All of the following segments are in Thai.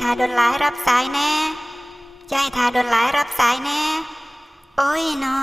ทาโดนหลายรับสายแน่ยายทาโดนหลายรับสายแน่ โอ้ยนอ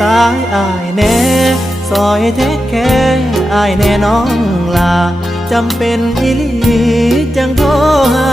สายอายแน่ซอยเทคแค่อายแน่น้องลาจำเป็นอีหลีจังโทรหา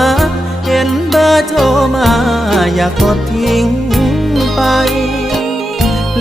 เห็นเบอร์โทรมา อยากกดทิ้งไป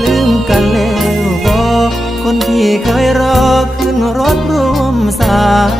ลืมกันแล้วบอกคนที่เคยรอขึ้นรถร่วมสาย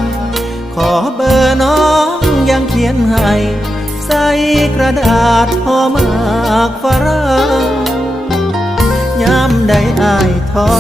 ขอเบอร์น้องยังเขียนให้ ใส่กระดาษห่อมากฝรั่ง อายท้อ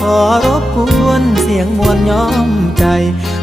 ขอรบกวนเสียงมวลย้อมใจ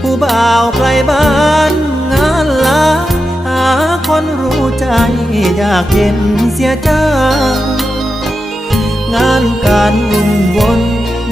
ผู้บ่าวไกลบ้านงานลาหาคนรู้ใจอยากเห็นเสียจังงานการวุ่นวน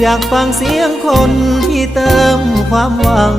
อยากฟังเสียงคนที่เติมความหวัง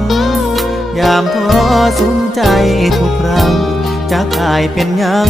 ยามท้อสุนใจทุกครั้งจากอายเป็นยัง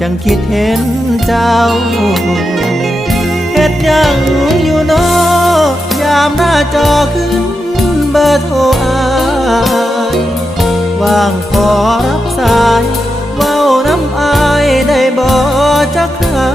จังคิดเห็นเจ้า จอขึ้นเบอร์โทรอายว่างขอรับสายเว้าน้ำอายได้บ่จักครา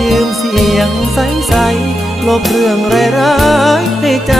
ยืมเสียงใสๆลบเรื่องร้ายๆในใจ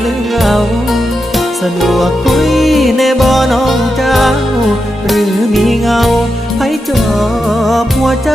หรือเงาสะดวกคุยในบ่อน้องเจ้า หรือมีเงาให้จอบหัวใจ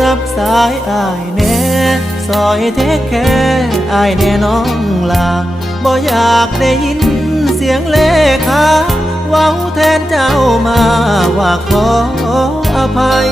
รับสายอายแน่ ซอยเทคแค่อายแน่น้องลาบ่อยากได้ยินเสียงเลขาเว้าแทนเจ้ามาว่าขออภัย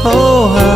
โทรหา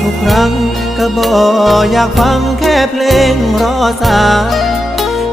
ทุกครั้งก็บออยากฟังแค่เพลงรอสาย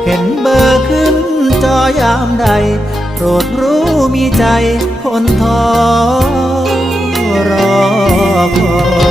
เห็นเบอร์ขึ้นจอยามใด โปรดรู้มีใจคนทอรอคอย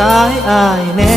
สายอายแน่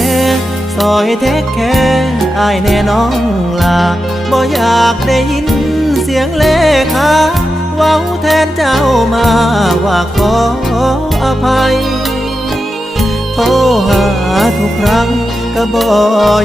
ซอยเทคแค่อายแน่น้องลาบ่อยากได้ยินเสียงเลขาเว้าแทนเจ้ามาว่าขออภัยโทรหาทุกครั้งก็บอ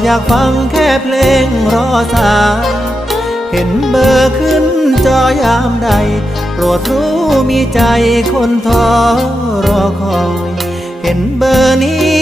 อยากฟังแค่เพลงรอสายเห็นเบอร์ขึ้นจอยามใด โปรดรู้มีใจคนท้อรอคอย เห็นเบอร์นี้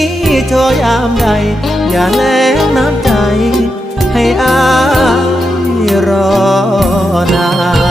โทรยามใด อย่าแลงน้ำใจ ให้อายรอนาน